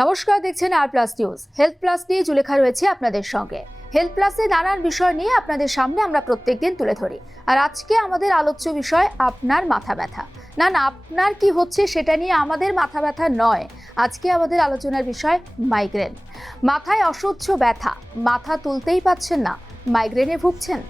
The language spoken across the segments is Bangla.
নমস্কার, দেখছেন R plus news health plus নিয়ে জুলেখা রয়েছে আপনাদের সঙ্গে। হেলথ প্লাসে নানান বিষয় নিয়ে আপনাদের সামনে আমরা প্রত্যেকদিন তুলে ধরি। আর আজকে আমাদের আলোচ্য বিষয় আপনার মাথা ব্যথা। না না, আপনার কি হচ্ছে সেটা নিয়ে আমাদের মাথা ব্যথা নয়। আজকে আমাদের আলোচনার বিষয় মাইগ্রেন মাথায় অসহ্য ব্যথা, মাথা তুলতেই পাচ্ছেন না মাইগ্রেনে ভুগছেন।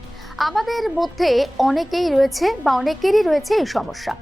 আমাদের মধ্যে অনেকেই রয়েছে বা অনেকেরই রয়েছে এই সমস্যা।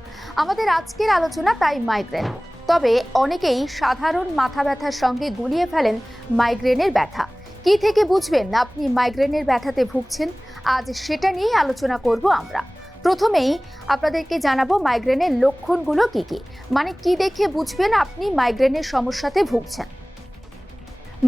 আমাদের আজকের আলোচনা তাই মাইগ্রেন তবে অনেকেই সাধারণ মাথা ব্যথার সঙ্গে গুলিয়ে ফেলেন মাইগ্রেনের ব্যথা। কি থেকে বুঝবেন আপনি মাইগ্রেনের ব্যথাতে ভুগছেন? আজ সেটা নিয়েই আলোচনা করব আমরা। প্রথমেই আপনাদেরকে জানাব মাইগ্রেনের লক্ষণগুলো কি কি? মানে কি দেখে বুঝবেন আপনি মাইগ্রেনের সমস্যাতে ভুগছেন?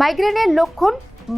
মাইগ্রেনের লক্ষণ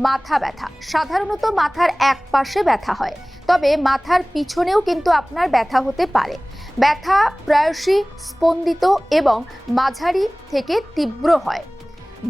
মাথা ব্যথা। সাধারণত মাথার এক পাশে ব্যথা হয়। তবে মাথার পিছনেও কিন্তু আপনার ব্যথা হতে পারে। ব্যথা প্রায়শই স্পন্দিত এবং মাঝারি থেকে তীব্র হয়।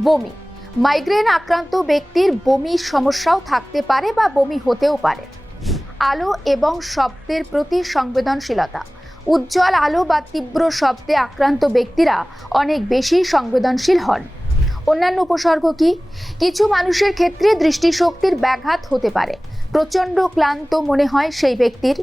বমি। মাইগ্রেন আক্রান্ত ব্যক্তির বমির সমস্যাও থাকতে পারে বা বমি হতেও পারে। আলো এবং শব্দের প্রতি সংবেদনশীলতা। উজ্জ্বল আলো বা তীব্র শব্দে আক্রান্ত ব্যক্তিরা অনেক বেশি সংবেদনশীল হন। অন্যান্য উপসর্গ কি? কিছু মানুষের ক্ষেত্রে দৃষ্টিশক্তির ব্যাঘাত হতে পারে। প্রচণ্ড ক্লান্ত মনে হয় সেই ব্যক্তির।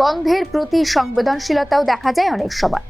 গন্ধের প্রতি সংবেদনশীলতাও দেখা যায় অনেক সময়।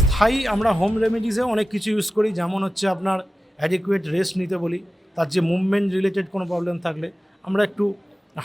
স্থায়ী আমরা হোম রেমেডিসে অনেক কিছু ইউজ করি, যেমন হচ্ছে আপনার অ্যাডিকুয়েট রেস্ট নিতে বলি, তার যে মুভমেন্ট রিলেটেড কোনো প্রবলেম থাকলে, আমরা একটু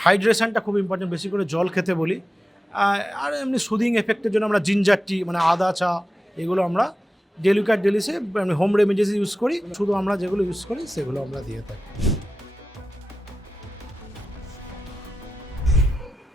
হাইড্রেশনটা খুব ইম্পর্টেন্ট বেশি করে জল খেতে বলি। আর এমনি সুদিং এফেক্টের জন্য আমরা জিঞ্জার টি মানে আদা, চা, এগুলো আমরা ডেলিকার ডেলিসে হোম রেমেডিস ইউজ করি। শুধু আমরা যেগুলো ইউজ করি, সেগুলো আমরা দিয়ে থাকি।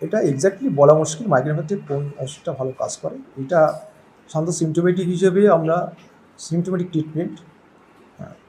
এটা এক্স্যাক্টলি বলা মুশকিল মাইগ্রেন হচ্ছে কোন ওষুধটা ভালো কাজ করে। এটা সাধারণত সিমটোমেটিক হিসেবে আমরা সিমটোমেটিক ট্রিটমেন্ট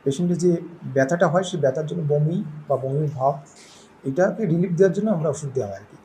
পেশেন্টের যে ব্যথাটা হয়, সেই ব্যথার জন্য বমি বা বমির ভাব, এটাকে রিলিফ দেওয়ার জন্য আমরা ওষুধ দেওয়া হয় আর কি।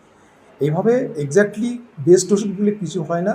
এইভাবে এক্স্যাক্টলি বেস্ট ওষুধগুলি কিছু হয় না।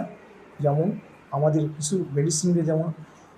যেমন আমাদের কিছু মেডিসিনে যেমন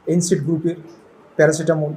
এনসেট গ্রুপের প্যারাসিটামল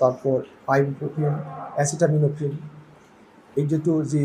তারপর আইবুপ্রোফিন অ্যাসিটামিনোফিন এই জাতীয় যে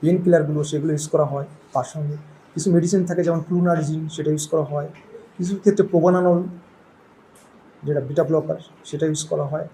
পেন কিলারগুলো সেগুলো ইউজ করা হয়, তার সঙ্গে কিছু মেডিসিন থাকে যেমন ক্লুনার্জিন সেটা ইউজ করা হয়। কিছু ক্ষেত্রে প্রোবানানল যেটা বিটা ব্লকার সেটা ইউজ করা হয়।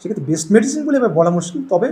সেক্ষেত্রে বেস্ট মেডিসিন বলে বলা মুশকিল, তবে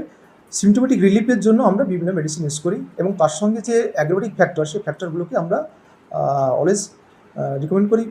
সিমটোমেটিক রিলিফের জন্য আমরা বিভিন্ন মেডিসিন ইউজ করি এবং তার সঙ্গে যে অ্যাগ্রোমেটিক ফ্যাক্টর সেই ফ্যাক্টরগুলোকে আমরা অলওয়েজ রিকমেন্ড করি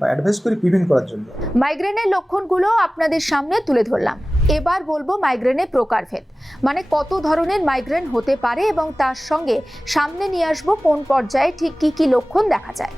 বা অ্যাডভাইস করি প্রিভেন্ট করার জন্য। মাইগ্রেনের লক্ষণগুলো আপনাদের সামনে তুলে ধরলাম। এবার বলব মাইগ্রেনের প্রকারভেদ। মানে কত ধরনের মাইগ্রেন হতে পারে এবং তার সঙ্গে সামনে নিয়ে আসব কোন পর্যায়ে ঠিক কি কি লক্ষণ দেখা যায়।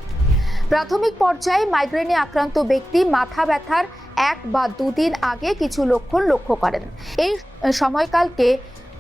প্রাথমিক পর্যায়ে মাইগ্রেনে আক্রান্ত ব্যক্তি মাথা ব্যথার এক বা দুদিন আগে কিছু লক্ষণ লক্ষ্য করেন। এই সময়কালকে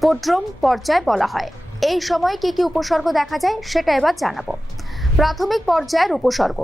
পোড্রোম পর্যায় বলা হয়। এই সময় কি কি উপসর্গ দেখা যায় সেটা এবার জানাব। প্রাথমিক পর্যায়ের উপসর্গ,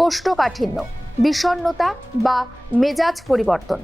কোষ্ঠকাঠিন্য, বিষণ্ণতা বা মেজাজ পরিবর্তন,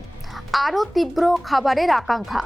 আরও তীব্র খাবারের আকাঙ্ক্ষা,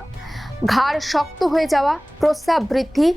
ঘাড় শক্ত হয়ে যাওয়া, প্রস্রাব বৃদ্ধি,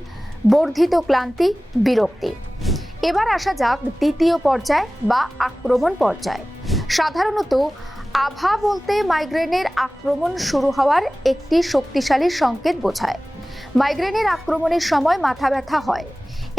বর্ধিত ক্লান্তি, বিরক্তি। এবার আসা যাক দ্বিতীয় পর্যায় বা আক্রমণ পর্যায়। সাধারণত আভা বলতে মাইগ্রেনের আক্রমণ শুরু হওয়ার একটি শক্তিশালী সংকেত বোঝায়। মাইগ্রেনের আক্রমণের সময় মাথা ব্যথা হয়।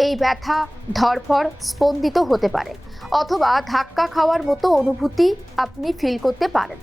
এই ব্যথা ধরফড় স্পন্দিত হতে পারে, অথবা ধাক্কা খাওয়ার মতো অনুভূতি আপনি ফিল করতে পারেন।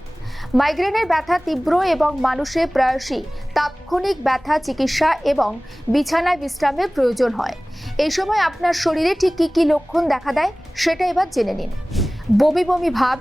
মাইগ্রেনের ব্যথা তীব্র এবং মানুষের প্রায়শই তাৎক্ষণিক ব্যথা, চিকিৎসা এবং বিছানায় বিশ্রামের প্রয়োজন হয়। এই সময় আপনার শরীরে ঠিক কী কী লক্ষণ দেখা দেয় সেটা এবার জেনে নিন। বমি বমি ভাব,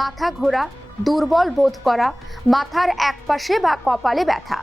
মাথা ঘোরা দুর্বল বোধ করা, মাথার একপাশে বা কপালে ব্যথা।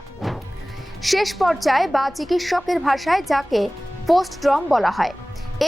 শেষ পর্যায়ে বা চিকিৎসকের ভাষায় যাকে পোস্ট ড্রম বলা হয়।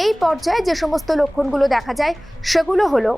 এই পর্যায়ে যে সমস্ত লক্ষণগুলো দেখা যায়, সেগুলো হলো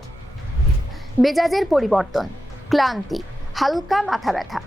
মেজাজের পরিবর্তন, ক্লান্তি, হালকা মাথা ব্যথা।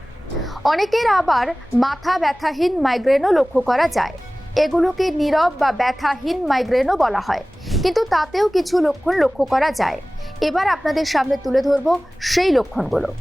অনেকের আবার মাথা ব্যথাহীন মাইগ্রেনও লক্ষ্য করা যায়। এগুলোকে নীরব বা ব্যথাহীন মাইগ্রেনও বলা হয়। কিন্তু তাতেও কিছু লক্ষণ লক্ষ্য করা যায়। এবার আপনাদের সামনে তুলে ধরব সেই লক্ষণগুলো।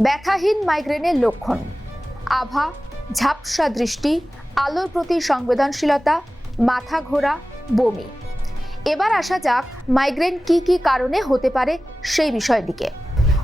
ব্যথাহীন মাইগ্রেনের লক্ষণ। আভা, ঝাপসা দৃষ্টি, আলোর প্রতি সংবেদনশীলতা, মাথা ঘোরা, বমি। এবার আসা যাক মাইগ্রেন কি কি কারণে হতে পারে সেই বিষয়ের দিকে।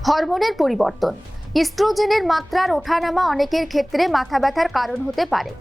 হরমোনের পরিবর্তন। ইস্ট্রোজেনের মাত্রার ওঠানামা অনেকের ক্ষেত্রে মাথা ব্যথার কারণ হতে পারে।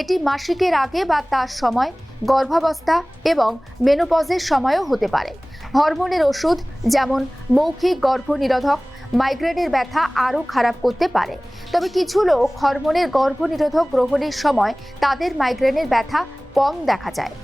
এটি মাসিকের আগে বা তার সময়, গর্ভাবস্থা এবং মেনোপজের সময়ও হতে পারে। হরমোনের ওষুধ যেমন মৌখিক গর্ভনিরোধক, মাইগ্রেনের ব্যথা আরও খারাপ করতে পারে। তবে কিছু লোক হরমোনের গর্ভনিরোধক গ্রহণের সময় তাদের মাইগ্রেনের ব্যথা কম দেখা যায়।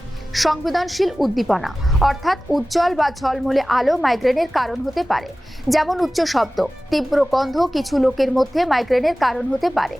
সংবেদনশীল উদ্দীপনা, অর্থাৎ উজ্জ্বল বা ঝলমলে আলো মাইগ্রেনের কারণ হতে পারে। যেমন উচ্চ শব্দ, তীব্র গন্ধ কিছু লোকের মধ্যে মাইগ্রেনের কারণ হতে পারে।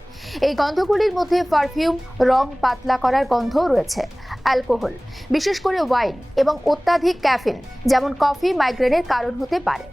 এই গন্ধগুলির মধ্যে পারফিউম রং পাতলা করার গন্ধও রয়েছে। অ্যালকোহল বিশেষ করে ওয়াইন এবং অত্যাধিক ক্যাফিন যেমন কফি মাইগ্রেনের কারণ হতে পারে।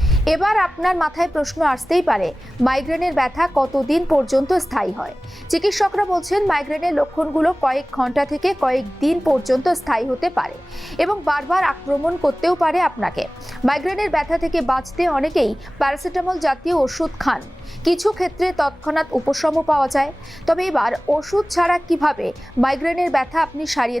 এবার আপনার মাথায় প্রশ্ন আসতেই পারে মাইগ্রেনের ব্যথা কতদিন পর্যন্ত স্থায়ী হয়? চিকিৎসকরা বলছেন মাইগ্রেনের লক্ষণগুলো কয়েক ঘণ্টা থেকে কয়েক দিন পর্যন্ত স্থায়ী হতে পারে এবং বারবার আক্রমণ করতেও পারে আপনাকে। মাইগ্রেনের ব্যথা থেকে বাঁচতে অনেকেই প্যারাসিটামল জাতীয় ওষুধ খান। কিছু ক্ষেত্রে তৎক্ষণাৎ উপশমও পাওয়া যায়। তবে এবার ওষুধ ছাড়া কীভাবে মাইগ্রেনের ব্যথা আপনি সারিয়ে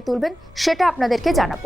তুলবেন, সেটা আপনাদেরকে জানাব।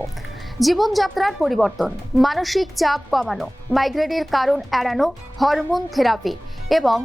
জীবনযাত্রার পরিবর্তন, মানসিক চাপ কমানো মাইগ্রেনের কারণ এড়ানো হরমোন থেরাপি এবং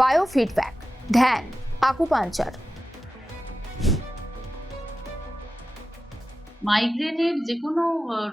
বায়োফিডব্যাক ধ্যান আকুপাঞ্চার মাইগ্রেনের যে কোনো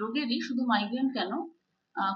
রোগেরই শুধু মাইগ্রেন কেন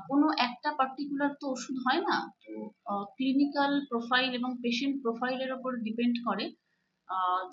কোনো একটা পার্টিকুলার তো ওষুধ হয় না, তো ক্লিনিক্যাল প্রোফাইল এবং পেশেন্ট প্রোফাইলের ওপর ডিপেন্ড করে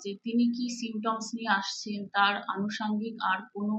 যে তিনি কি সিমটমস নিয়ে আসছেন, তার আনুষঙ্গিক আর কোনো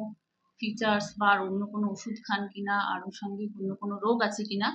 ফিচার্স বা আর অন্য কোনো ওষুধ খান কিনা আর আনুষঙ্গিক অন্য কোনো রোগ আছে কিনা,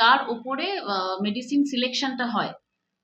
তার ওপরে মেডিসিন সিলেকশনটা হয়।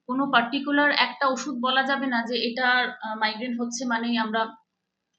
কোনো পার্টিকুলার একটা ওষুধ বলা যাবে না যে এটার মাইগ্রেন হচ্ছে মানেই আমরা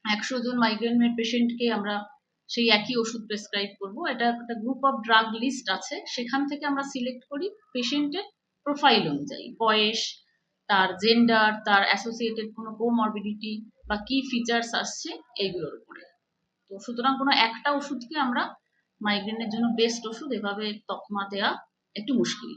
একশো জন মাইগ্রেনের পেশেন্টকে আমরা সেই একই ওষুধ প্রেসক্রাইব করব। এটা একটা গ্রুপ অফ ড্রাগ লিস্ট আছে। সেখান থেকে আমরা সিলেক্ট করি পেশেন্টের প্রোফাইল অনুযায়ী। বয়স, তার জেন্ডার তার অ্যাসোসিয়েটেড কোনো কোমরবিডিটি বা কি ফিচার্স আসছে, এইগুলোর উপরে। তো সুতরাং কোনো একটা ওষুধকে আমরা মাইগ্রেনের জন্য বেস্ট ওষুধ এভাবে তকমা দেওয়া একটু মুশকিল।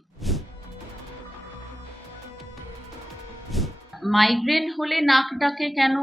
মাইগ্রেন হলে নাক ডাকে কেন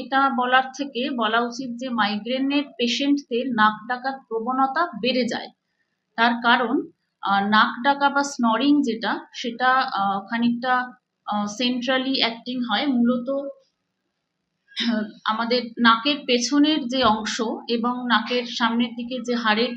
এটা বলার থেকে বলা উচিত যে মাইগ্রেনের পেশেন্টদের নাক ডাকার প্রবণতা বেড়ে যায়। তার কারণ নাক ডাকা বা স্নরিং যেটা, সেটা খানিকটা সেন্ট্রালি অ্যাক্টিং হয়। মূলত আমাদের নাকের পেছনের যে অংশ এবং নাকের সামনের দিকে যে হাড়ের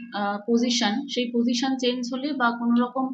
পজিশন সেই পজিশন চেঞ্জ হলে বা কোনো রকম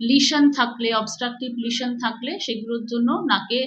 লিশন থাকলে অবস্ট্রাকটিভ লিশন থাকলে সেগুলোর জন্য নাকে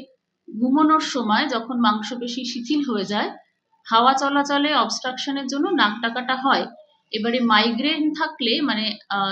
ঘুমানোর সময় যখন মাংসপেশি শিথিল হয়ে যায়, হাওয়া চলাচলে অবস্ট্রাকশনের জন্য নাক ডাকাটা হয়। এবারে মাইগ্রেন থাকলে মানে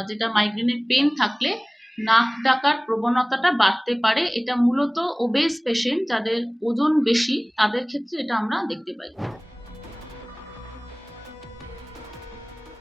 যেটা মাইগ্রেনের পেন থাকলে নাক ডাকার প্রবণতাটা বাড়তে পারে। এটা মূলত ওবেস পেশেন্ট যাদের ওজন বেশি, তাদের ক্ষেত্রে এটা আমরা দেখতে পাই।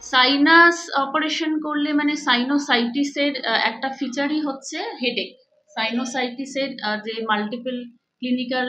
সাইনাস অপারেশন করলে মানে সাইনোসাইটিসের একটা ফিচারই হচ্ছে হেডেক সাইনোসাইটিসের যে মাল্টিপল ক্লিনিক্যাল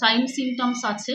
সাইন সিমটমস আছে,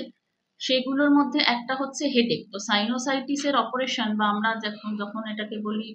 সেগুলোর মধ্যে একটা হচ্ছে হেডেক তো সাইনোসাইটিসের অপারেশন বা আমরা যখন যখন এটাকে বলি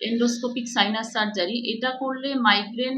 এন্ডোস্কোপিক সাইনাস সার্জারি এটা করলে মাইগ্রেন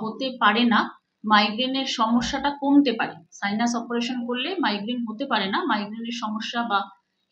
হতে পারে না। মাইগ্রেনের সমস্যাটা কমতে পারে। সাইনাস অপারেশন করলে মাইগ্রেন হতে পারে না। মাইগ্রেনের সমস্যা বা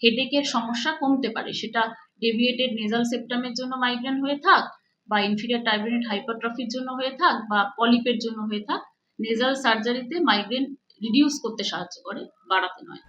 হেডেকের সমস্যা কমতে পারে। সেটা ডেভিয়েটেড নেজাল সেপ্টামের জন্য মাইগ্রেন হয়ে থাক বা ইনফিরিয়ার টাইব্রেনেট হাইপারট্রফির জন্য হয়ে থাক বা পলিপের জন্য হয়ে থাক নেজাল সার্জারিতে মাইগ্রেন রিডিউস করতে সাহায্য করে, বাড়াতে নয়।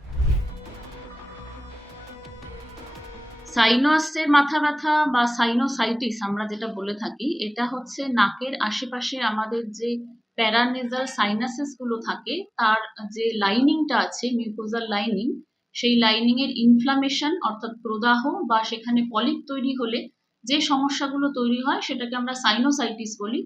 সাইনাসের মাথা ব্যথা বা সাইনোসাইটিস আমরা যেটা বলে থাকি, এটা হচ্ছে নাকের আশেপাশে আমাদের যে প্যারানেজাল সাইনাসেসগুলো থাকে, তার যে লাইনিংটা আছে মিউকোজাল লাইনিং সেই লাইনিং এর ইনফ্লামেশন অর্থাৎ প্রদাহ বা সেখানে পলিপ তৈরি হলে যে সমস্যাগুলো তৈরি হয়, সেটাকে আমরা সাইনোসাইটিস বলি।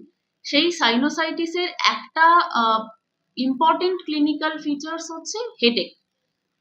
সেই সাইনোসাইটিসের একটা ইম্পর্টেন্ট ক্লিনিক্যাল ফিচার্স হচ্ছে হেডেক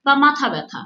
বা মাথা ব্যথা।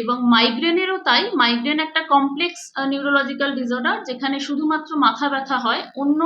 এবং মাইগ্রেনেরও তাই মাইগ্রেন একটা কমপ্লেক্স নিউরোলজিক্যাল ডিসঅর্ডার যেখানে শুধুমাত্র মাথা ব্যথা হয়, অন্য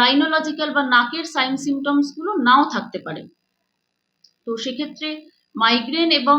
রাইনোলজিক্যাল বা নাকের সাইন সিমটমসগুলো নাও থাকতে পারে। তো সেক্ষেত্রে মাইগ্রেন এবং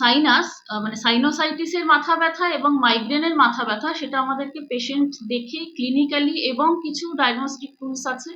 সাইনাস মানে সাইনোসাইটিসের মাথা ব্যথা এবং মাইগ্রেনের মাথা ব্যথা সেটা আমাদেরকে পেশেন্ট দেখে ক্লিনিক্যালি এবং কিছু ডায়াগনস্টিক টুলস আছে,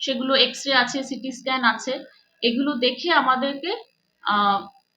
সেগুলো এক্স রে আছে সিটি স্ক্যান আছে, এগুলো দেখে আমাদেরকে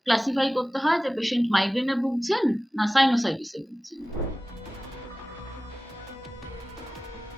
ক্লাসিফাই করতে হয় যে পেশেন্ট মাইগ্রেনে ভুগছেন না সাইনোসাইটিসে ভুগছেন।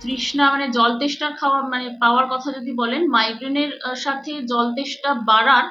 তৃষ্ণা মানে জল তেষ্টা খাওয়া মানে পাওয়ার কথা যদি বলেন মাইগ্রেনের সাথে জল তেষ্টা বাড়ার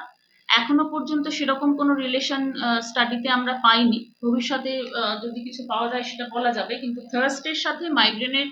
এখনও পর্যন্ত সেরকম কোনো রিলেশন স্টাডিতে আমরা পাইনি। ভবিষ্যতে যদি কিছু পাওয়া যায় সেটা বলা যাবে, কিন্তু থার্স্টের সাথে মাইগ্রেনের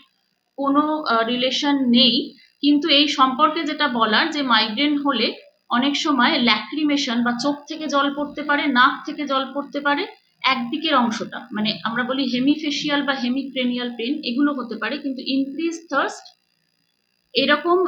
কোনো রিলেশন নেই। কিন্তু এই সম্পর্কে যেটা বলার যে মাইগ্রেন হলে অনেক সময় ল্যাক্রিমেশন বা চোখ থেকে জল পড়তে পারে, নাক থেকে জল পড়তে পারে, একদিকের অংশটা। মানে আমরা বলি হেমিফেশিয়াল বা হেমিক্রেনিয়াল পেন এগুলো হতে পারে, কিন্তু ইনক্রিজ থার্স্ট এরকম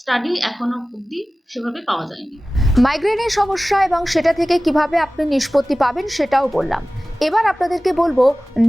স্টাডি এখনও অবধি সেভাবে পাওয়া যায়নি। মাইগ্রেনের সমস্যা এবং সেটা থেকে কীভাবে আপনি নিষ্পত্তি পাবেন সেটাও বললাম। এবার আপনাদেরকে বলব,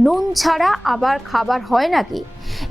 নুন ছাড়া আবার খাবার হয় নাকি?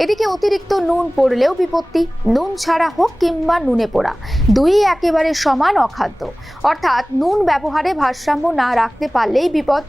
এদিকে অতিরিক্ত নুন পড়লেও বিপত্তি। নুন ছাড়া হোক কিংবা নুনে পোড়া, দুই একেবারে সমান অখাদ্য। অর্থাৎ নুন ব্যবহারে ভারসাম্য না রাখতে পারলেই বিপদ।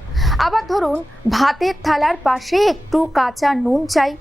আবার ধরুন, ভাতের থালার পাশে একটু কাঁচা নুন চাই।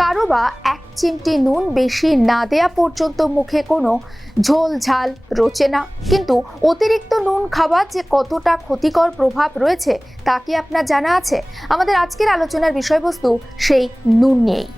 কারও বা এক চিমটি নুন বেশি না দেয়া পর্যন্ত মুখে কোনো ঝোল ঝাল রোচে না। কিন্তু অতিরিক্ত নুন খাবার যে কতটা ক্ষতিকর প্রভাব রয়েছে, তা কি আপনার জানা আছে? আমাদের আজকের আলোচনার বিষয়বস্তু সেই নুন নিয়েই।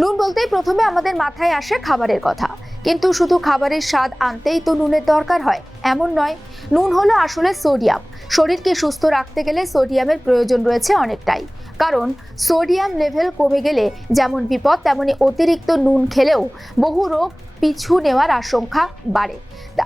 নুন বলতেই প্রথমে আমাদের মাথায় আসে খাবারের কথা। কিন্তু শুধু খাবারের স্বাদ আনতেই তো নুনের দরকার হয়। এমন নয়, নুন হলো আসলে সোডিয়াম। শরীরকে সুস্থ রাখতে গেলে সোডিয়ামের প্রয়োজন রয়েছে অনেকটাই। কারণ, সোডিয়াম লেভেল কমে গেলে যেমন বিপদ, তেমনি অতিরিক্ত নুন খেলেও বহু রোগ পিছু নেওয়ার আশঙ্কা বাড়ে।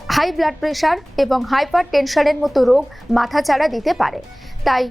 হাই ব্লাড প্রেশার এবং হাইপার টেনশনের মতো রোগ মাথাচাড়া দিতে পারে। তাই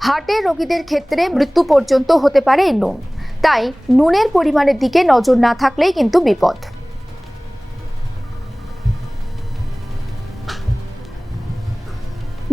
হার্টের রোগীদের ক্ষেত্রে মৃত্যু পর্যন্ত হতে পারে নুন। তাই নুনের পরিমাণের দিকে নজর না থাকলেই কিন্তু বিপদ।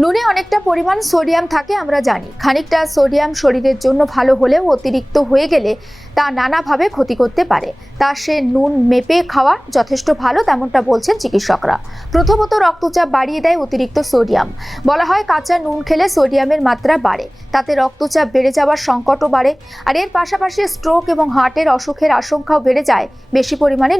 নুনে অনেকটা পরিমাণ সোডিয়াম থাকে, আমরা জানি। খানিকটা সোডিয়াম শরীরের জন্য ভালো হলেও অতিরিক্ত হয়ে গেলে তা নানাভাবে ক্ষতি করতে পারে। তা সে নুন মেপে খাওয়া যথেষ্ট ভালো, তেমনটা বলছেন চিকিৎসকরা। প্রথমত রক্তচাপ বাড়িয়ে দেয় অতিরিক্ত সোডিয়াম। বলা হয় কাঁচা নুন খেলে সোডিয়ামের মাত্রা বাড়ে। তাতে রক্তচাপ বেড়ে যাওয়ার সংকটও বাড়ে। আর এর পাশাপাশি স্ট্রোক এবং হার্টের অসুখের আশঙ্কাও বেড়ে যায় বেশি পরিমাণে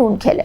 নুন খেলে।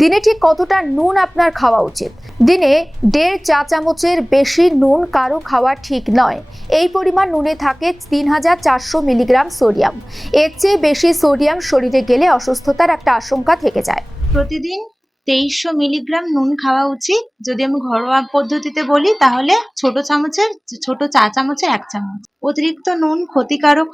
দিনে ঠিক কতটা নুন আপনার খাওয়া উচিত? দিনে দেড় চা চামচের বেশি নুন কারও খাওয়া ঠিক নয়। এই পরিমাণ নুনে থাকে তিন হাজার চারশো মিলিগ্রাম সোডিয়াম। এর চেয়ে বেশি সোডিয়াম শরীরে গেলে অসুস্থতার একটা আশঙ্কা থেকে যায়। প্রতিদিন তেইশশো মিলিগ্রাম নুন খাওয়া উচিত। যদি আমি ঘরোয়া পদ্ধতিতে বলি, তাহলে ছোট চামচের, ছোট চা চামচের এক চামচ। অতিরিক্ত নুন ক্ষতিকারক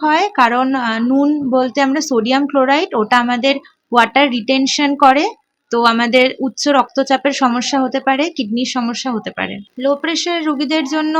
হয় কারণ নুন বলতে আমরা সোডিয়াম ক্লোরাইড, ওটা আমাদের ওয়াটার রিটেনশন করে। তো আমাদের উচ্চ রক্তচাপের সমস্যা হতে পারে, কিডনির সমস্যা হতে পারে। লো প্রেশার রোগীদের জন্য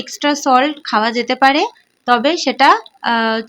এক্সট্রা সল্ট খাওয়া যেতে পারে, তবে সেটা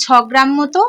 ছ গ্রাম মতো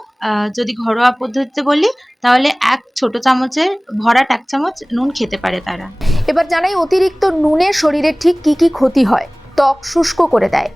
যদি ঘরোয়া পদ্ধতিতে বলি, তাহলে এক ছোট চামচের ভরাট এক চামচ নুন খেতে পারে তারা। এবার জানাই অতিরিক্ত নুনে শরীরে ঠিক কি কি ক্ষতি হয়? ত্বক শুষ্ক করে দেয়।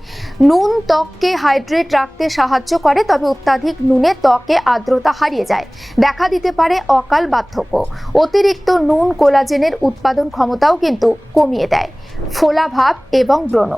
নুন ত্বককে হাইড্রেট রাখতে সাহায্য করে, তবে অত্যাধিক নুনে ত্বকে আর্দ্রতা হারিয়ে যায়। দেখা দিতে পারে অকাল বার্ধক্য। অতিরিক্ত নুন কোলাজেনের উৎপাদন ক্ষমতাও কিন্তু কমিয়ে দেয়। ফোলা ভাব এবং ব্রণ।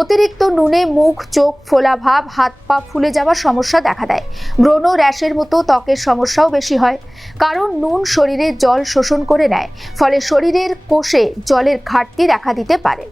অতিরিক্ত নুনে মুখ, চোখ ফোলা ভাব হাত পা ফুলে যাওয়ার সমস্যা দেখা দেয়। ব্রণ র্যাশের মতো ত্বকের সমস্যাও বেশি হয়, কারণ নুন শরীরে জল শোষণ করে নেয়, ফলে শরীরের কোষে জলের ঘাটতি দেখা দিতে পারে।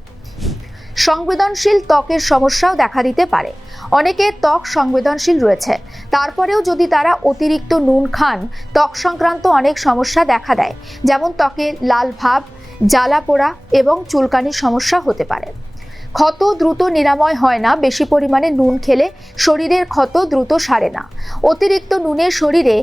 সংবেদনশীল ত্বকের সমস্যাও দেখা দিতে পারে। অনেকে ত্বক সংবেদনশীল রয়েছে। তারপরেও যদি তারা অতিরিক্ত নুন খান, ত্বক সংক্রান্ত অনেক সমস্যা দেখা দেয়। যেমন ত্বকে লাল ভাব, জ্বালা পোড়া এবং চুলকানির সমস্যা হতে পারে। ক্ষত দ্রুত নিরাময় হয় না, বেশি পরিমাণে নুন খেলে শরীরের ক্ষত দ্রুত সারে না। অতিরিক্ত নুনে শরীরে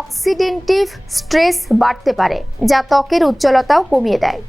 অক্সিডেন্টিভ স্ট্রেস বাড়তে পারে, যা ত্বকের উজ্জ্বলতাও কমিয়ে দেয়।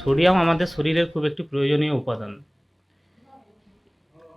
সোডিয়াম আমাদের শরীরের খুব একটি প্রয়োজনীয় উপাদান।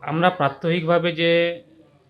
আমরা প্রাত্যহিকভাবে যে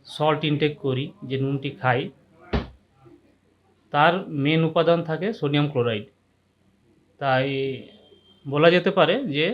সল্ট ইনটেক করি, যে নুনটি খাই, তার মেন উপাদান থাকে সোডিয়াম ক্লোরাইড। তাই বলা যেতে পারে যে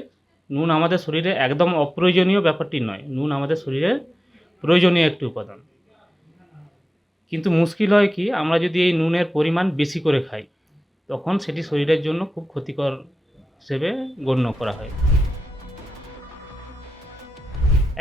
নুন আমাদের শরীরে একদম অপ্রয়োজনীয় ব্যাপারটি নয়। নুন আমাদের শরীরে প্রয়োজনীয় একটি উপাদান। কিন্তু মুশকিল হয় কি, আমরা যদি এই নুনের পরিমাণ বেশি করে খাই, তখন সেটি শরীরের জন্য খুব ক্ষতিকর হিসেবে গণ্য করা হয়।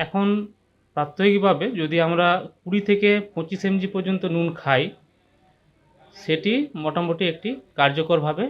এখন প্রাত্যহিকভাবে যদি আমরা কুড়ি থেকে পঁচিশ এমজি পর্যন্ত নুন খাই, সেটি মোটামুটি একটি কার্যকরভাবে,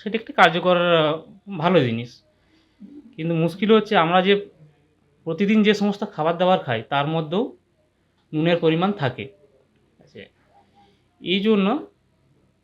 সেটি একটি কার্যকর, ভালো জিনিস। কিন্তু মুশকিল হচ্ছে আমরা যে প্রতিদিন যে সমস্ত খাবার দাবার খাই, তার মধ্যেও নুনের পরিমাণ থাকে। এই জন্য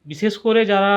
বিশেষ করে যারা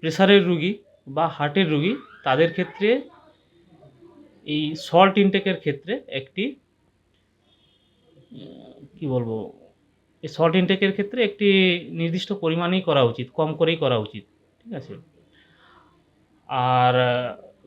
প্রেসারের রুগী বা হার্টের রুগী, তাদের ক্ষেত্রে এই সল্ট ইনটেকের ক্ষেত্রে একটি কি বলব, এই সল্ট ইনটেকের ক্ষেত্রে একটি নির্দিষ্ট পরিমাণেই করা উচিত, কম করেই করা উচিত, ঠিক আছে? আর,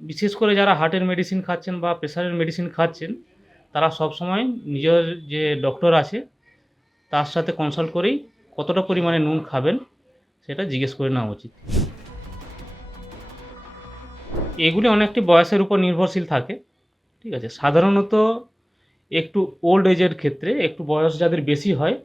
বিশেষ করে যারা হার্টের মেডিসিন খাচ্ছেন বা প্রেসারের মেডিসিন খাচ্ছেন, তারা সবসময় নিজের যে ডক্টর আছে, তার সাথে কনসাল্ট করেই কতটা পরিমাণে নুন খাবেন, সেটা জিজ্ঞেস করে নেওয়া উচিত। এগুলি অনেকটি বয়সের উপর নির্ভরশীল থাকে, ঠিক আছে? সাধারণত একটু ওল্ড এজের ক্ষেত্রে, একটু বয়স যাদের বেশি হয়,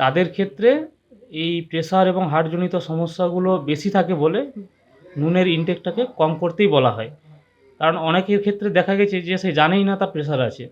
তাদের ক্ষেত্রে এই প্রেশার এবং হার্টজনিত সমস্যাগুলো বেশি থাকে বলে নুনের ইনটেকটাকে কম করতেই বলা হয়। কারণ অনেকের ক্ষেত্রে দেখা গেছে যে সে জানেই না তার প্রেশার আছে।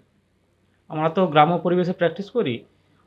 আমরা তো গ্রাম্য পরিবেশে প্র্যাকটিস করি,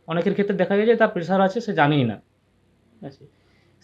অনেকের ক্ষেত্রে দেখা গেছে তার প্রেশার আছে, সে জানেই না, ঠিক আছে?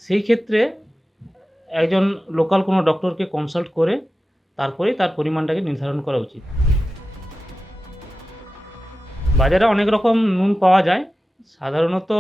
সেই ক্ষেত্রে একজন লোকাল কোনো ডক্টরকে কনসাল্ট করে তারপরেই তার পরিমাণটাকে নির্ধারণ করা উচিত। বাজারে অনেক রকম নুন পাওয়া যায়। সাধারণত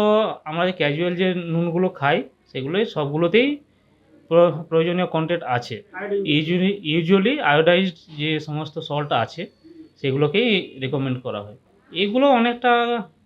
আমরা যে ক্যাজুয়াল যে নুনগুলো খাই সেগুলোই সবগুলোতেই প্রয়োজনীয় কন্টেন্ট আছে। ইউজুয়ালি ইউজুয়ালি আয়োডাইজড যে সমস্ত সল্ট আছে সেগুলোকেই রেকমেন্ড করা হয়। এগুলো অনেকটা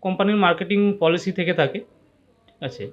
কোম্পানির মার্কেটিং পলিসি থেকে থাকে ঠিক আছে?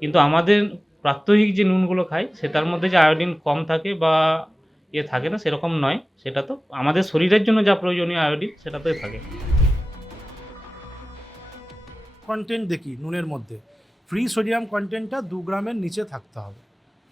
কিন্তু আমাদের প্রাত্যহিক যে নুনগুলো খাই, সেটার মধ্যে যে আয়োডিন কম থাকে বা ইয়ে থাকে না, সেরকম নয়। সেটা তো আমাদের শরীরের জন্য যা প্রয়োজনীয় আয়োডিন, সেটাতেই থাকে। কন্টেন্ট দেখি নুনের মধ্যে। ফ্রি সোডিয়াম কন্টেন্টটা দু গ্রামের নিচে থাকতে হবে।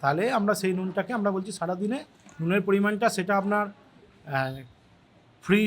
তাহলে আমরা সেই নুনটাকে আমরা বলছি সারাদিনে নুনের পরিমাণটা সেটা আপনার ফ্রি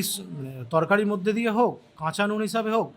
তরকারির মধ্যে দিয়ে হোক, কাঁচা নুন হিসাবে হোক,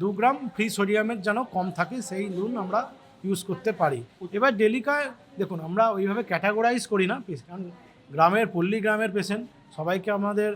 দু গ্রাম ফ্রি সোডিয়ামের যেন কম থাকে, সেই নুন আমরা ইউজ করতে পারি। এবার ডেলিকায় দেখুন আমরা ওইভাবে ক্যাটাগোরাইজ করি না কারণ গ্রামের পল্লী গ্রামের পেশেন্ট সবাইকে আমাদের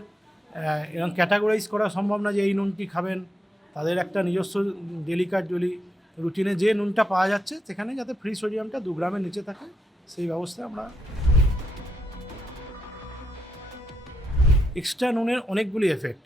এরকম ক্যাটাগরাইজ করা সম্ভব না যে এই নুনটি খাবেন। তাদের একটা নিজস্ব ডেলিকার ডেলি রুটিনে যে নুনটা পাওয়া যাচ্ছে সেখানে যাতে ফ্রি সোডিয়ামটা দু গ্রামের নিচে থাকে সেই ব্যবস্থায় আমরা এক্সট্রা নুনের অনেকগুলি এফেক্ট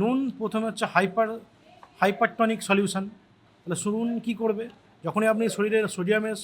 নুন প্রথমে হচ্ছে হাইপার হাইপারটনিক সলিউশন তাহলে নুন কী করবে? যখনই আপনি শরীরের সোডিয়ামের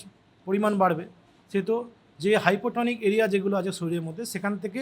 পরিমাণ বাড়বে, সে তো যে হাইপোটনিক এরিয়া যেগুলো আছে শরীরের মধ্যে, সেখান থেকে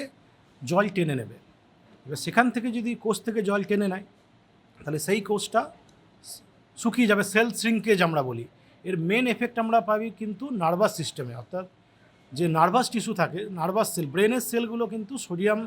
জল টেনে নেবে। এবার সেখান থেকে যদি কোষ থেকে জল টেনে নেয়, তাহলে সেই কোষটা শুকিয়ে যাবে সেল শ্রিঙ্কেজ আমরা বলি। এর মেন এফেক্ট আমরা পাবি কিন্তু নার্ভাস সিস্টেমে অর্থাৎ যে নার্ভাস টিস্যু থাকে নার্ভাস সেল ব্রেনের সেলগুলো কিন্তু সোডিয়াম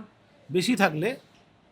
বেশি থাকলে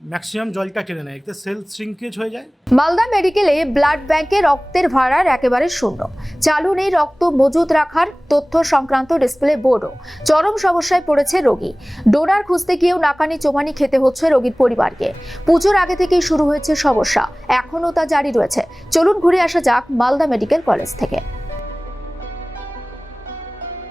ম্যাক্সিমাম জলটা টেনে নেয়, এতে সেল শ্রিঙ্কেজ হয়ে যায়। মালদা মেডিকেলে ব্লাড ব্যাংকে রক্তের ভাড়ার একেবারে শূন্য। চালু নেই রক্ত মজুত রাখার তথ্য সংক্রান্ত ডিসপ্লে বোর্ডও। চরম সমস্যায় পড়েছে রোগী। ডোনার খুঁজতে গিয়েও নাকানি চোমানি খেতে হচ্ছে রোগীর পরিবারকে। পুজোর আগে থেকেই শুরু হয়েছে সমস্যা। এখনও তা জারি রয়েছে। চলুন ঘুরে আসা যাক মালদা মেডিকেল কলেজ থেকে।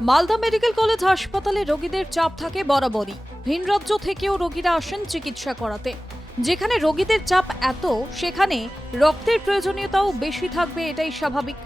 মালদা মেডিকেল কলেজ হাসপাতালে রোগীদের চাপ থাকে বরাবরই। ভিন রাজ্য থেকেও রোগীরা আসেন চিকিৎসা করাতে। যেখানে রোগীদের চাপ এত, সেখানে রক্তের প্রয়োজনীয়তাও বেশি থাকবে এটাই স্বাভাবিক।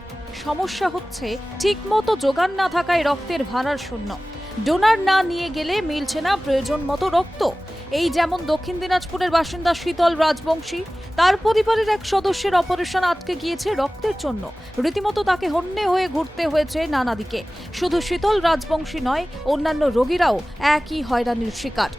সমস্যা হচ্ছে, ঠিকমতো যোগান না থাকায় রক্তের ভাড়ার শূন্য। ডোনার না নিয়ে গেলে মিলছে না প্রয়োজন মতো রক্ত। এই যেমন দক্ষিণ দিনাজপুরের বাসিন্দা শীতল রাজবংশী তার পরিবারের এক সদস্যের অপারেশন আটকে গিয়েছে রক্তের জন্য। রীতিমতো তাকে হন্যে হয়ে ঘুরতে হয়েছে নানা দিকে। শুধু শীতল রাজবংশী নয় অন্যান্য রোগীরাও একই হয়রানির শিকার।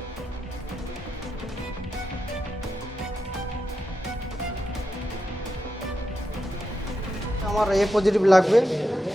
আমার এ পজিটিভ লাগবে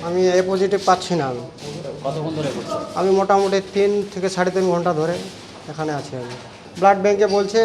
আমি এ পজিটিভ পাচ্ছি না আমি। কতক্ষণ ধরে আমি মোটামুটি তিন থেকে সাড়ে তিন ঘণ্টা ধরে এখানে আছি আমি। ব্লাড ব্যাংকে বলছে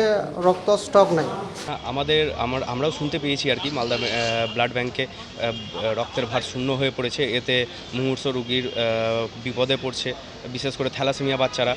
রক্ত স্টক নাই। হ্যাঁ, আমাদের আমার আমরাও শুনতে পেয়েছি আর কি মালদা ব্লাড ব্যাংকে রক্তের ভার শূন্য হয়ে পড়েছে। এতে মুহূর্ত রুগীর বিপদে পড়ছে বিশেষ করে থ্যালাসেমিয়া বাচ্চারা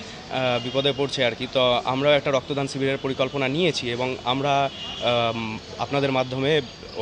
বিপদে পড়ছে আর কি। তো আমরাও একটা রক্তদান শিবিরের পরিকল্পনা নিয়েছি এবং আমরা আপনাদের মাধ্যমে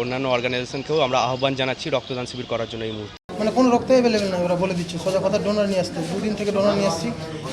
অন্যান্য অর্গানাইজেশনকেও আমরা আহ্বান জানাচ্ছি রক্তদান শিবির করার জন্য এই মুহূর্তে। মানে কোনো রক্ত অ্যাভেলেবেল না ওরা বলে দিচ্ছে। সোজা কথা ডোনার নিয়ে আসতে। দুদিন থেকে ডোনার নিয়ে আসছি।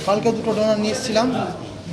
কালকে দুটো ডোনার নিয়ে এসেছিলাম।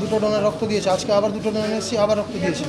দুটো ডোনার রক্ত দিয়েছে। আজকে আবার দুটো ডোনার এসেছি আবার রক্ত দিয়েছে।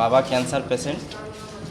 বাবা ক্যান্সার পেশেন্ট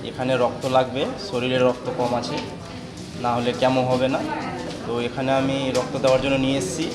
এখানে রক্ত লাগবে শরীরে রক্ত কম আছে। না হলে কেমন হবে না? তো এখানে আমি রক্ত দেওয়ার জন্য নিয়ে এসেছি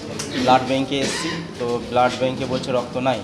ব্লাড ব্যাংকে এসেছি। তো ব্লাড ব্যাংকে বলছে রক্ত নাই।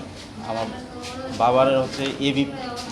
আমার বাবার হচ্ছে এবি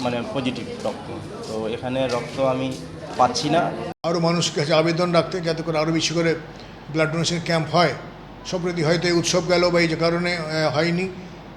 মানে পজিটিভ রক্ত। তো এখানে রক্ত আমি পাচ্ছি না। আরও মানুষের কাছে আবেদন রাখতে যাতে করে আরও বেশি করে ব্লাড ডোনেশন ক্যাম্প হয়। সম্প্রতি হয়তো এই উৎসব গেল বা এই যে কারণে হয়নি।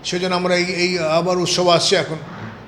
সেজন্য আমরা এই এই আবার উৎসব আসছে এখন।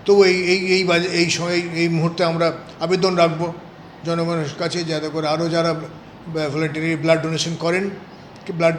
তো এই এই এই এই সময় এই মুহূর্তে আমরা আবেদন রাখব জনগণের কাছে যাতে করে আরও যারা ভলেন্টারি ব্লাড ডোনেশন করেন ব্লাড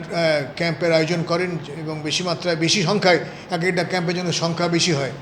ক্যাম্পের আয়োজন করেন এবং বেশি মাত্রায়, বেশি সংখ্যায় এক একটা ক্যাম্পের জন্য সংখ্যা বেশি হয়।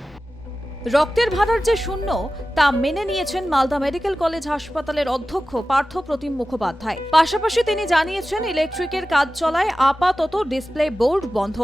রক্তের ভাড়ার যে শূন্য, তা মেনে নিয়েছেন মালদা মেডিকেল কলেজ হাসপাতালের অধ্যক্ষ পার্থ প্রতিম মুখোপাধ্যায়। পাশাপাশি তিনি জানিয়েছেন, ইলেকট্রিকের কাজ চলায় আপাতত ডিসপ্লে বোর্ড বন্ধ।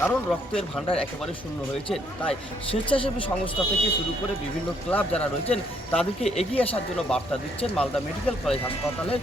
কারণ রক্তের ভাণ্ডার একেবারে শূন্য হয়েছে। তাই স্বেচ্ছাসেবী সংস্থা থেকে শুরু করে বিভিন্ন ক্লাব যারা রয়েছেন, তাদেরকে এগিয়ে আসার জন্য বার্তা দিচ্ছেন মালদা মেডিকেল কলেজ হাসপাতালের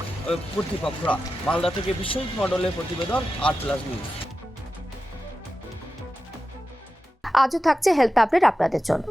কর্তৃপক্ষরা। মালদা থেকে বিশ্বজিৎ মণ্ডলের প্রতিবেদন আর প্লাস নিউজ। আজও থাকছে হেলথ আপডেট আপনাদের জন্য।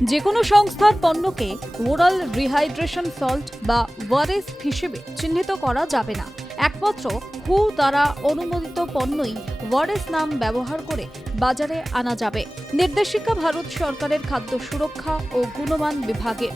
যে কোনো সংস্থার পণ্যকে ওরাল রিহাইড্রেশন সল্ট বা ওয়ারেস হিসেবে চিহ্নিত করা যাবে না। একমাত্র হু দ্বারা অনুমোদিত পণ্যই ওয়ারেস নাম ব্যবহার করে বাজারে আনা যাবে। নির্দেশিকা ভারত সরকারের খাদ্য সুরক্ষা ও গুণমান বিভাগের।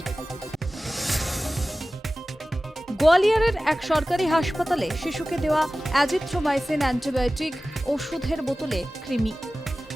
গোয়ালিয়রের এক সরকারি হাসপাতালে শিশুকে দেওয়া অ্যাজিথ্রোমাইসিন অ্যান্টিবায়োটিক ওষুধের বোতলে কৃমি।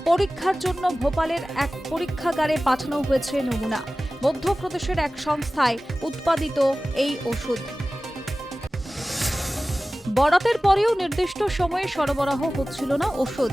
পরীক্ষার জন্য ভোপালের এক পরীক্ষাগারে পাঠানো হয়েছে নমুনা। মধ্যপ্রদেশের এক সংস্থায় উৎপাদিত এই ওষুধ। বরাতের পরেও নির্দিষ্ট সময়ে সরবরাহ হচ্ছিল না ওষুধ।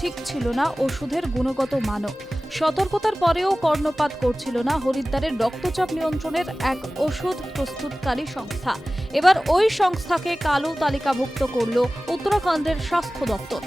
ঠিক ছিল না ওষুধের গুণগত মানও। সতর্কতার পরেও কর্ণপাত করছিল না হরিদ্বারের রক্তচাপ নিয়ন্ত্রণের এক ওষুধ প্রস্তুতকারী সংস্থা। এবার ওই সংস্থাকে কালো তালিকাভুক্ত করল উত্তরাখণ্ডের স্বাস্থ্য দপ্তর।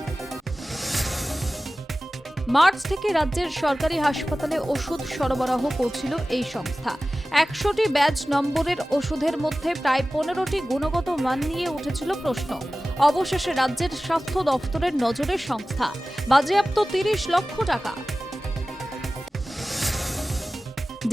মার্চ থেকে রাজ্যের সরকারি হাসপাতালে ওষুধ সরবরাহ করছিল এই সংস্থা। একশোটি ব্যাচ নম্বরের ওষুধের মধ্যে প্রায় পনেরোটি গুণগত মান নিয়ে উঠেছিল প্রশ্ন। অবশেষে রাজ্যের স্বাস্থ্য দফতরের নজরে সংস্থা। বাজেয়াপ্ত তিরিশ লক্ষ টাকা।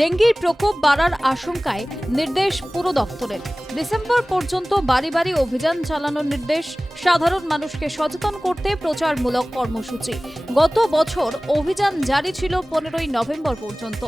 ডেঙ্গির প্রকোপ বাড়ার আশঙ্কায় নির্দেশ পুরো দপ্তরের ডিসেম্বর পর্যন্ত বাড়ি বাড়ি অভিযান চালানোর নির্দেশ সাধারণ মানুষকে সচেতন করতে প্রচারমূলক কর্মসূচি। গত বছর অভিযান জারি ছিল পনেরোই নভেম্বর পর্যন্ত।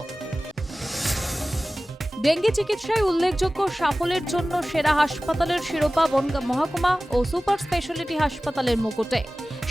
ডেঙ্গি চিকিৎসায় উল্লেখযোগ্য সাফল্যের জন্য সেরা হাসপাতালের শিরোপা বনগাঁ মহকুমা ও সুপার স্পেশালিটি হাসপাতালের মুকুটে।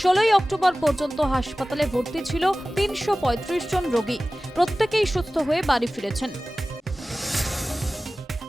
ষোলোই অক্টোবর পর্যন্ত হাসপাতালে ভর্তি ছিল তিনশো পঁয়ত্রিশ জন রোগী। প্রত্যেকেই সুস্থ হয়ে বাড়ি ফিরেছেন।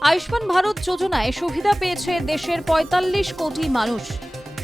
আয়ুষ্মান ভারত যোজনায় সুবিধা পেয়েছে দেশের পঁয়তাল্লিশ কোটি মানুষ।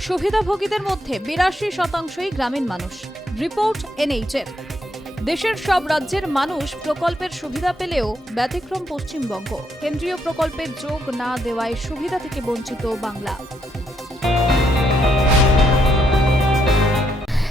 সুবিধাভোগীদের মধ্যে বিরাশি শতাংশই গ্রামীণ মানুষ। রিপোর্ট এনএইচের। দেশের সব রাজ্যের মানুষ প্রকল্পের সুবিধা পেলেও ব্যতিক্রম পশ্চিমবঙ্গ। কেন্দ্রীয় প্রকল্পের যোগ না দেওয়ায় সুবিধা থেকে বঞ্চিত বাংলা।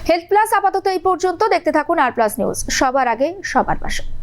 হেলথ প্লাস আপাতত এই পর্যন্ত। দেখতে থাকুন আর প্লাস নিউজ সবার আগে সবার পাশে।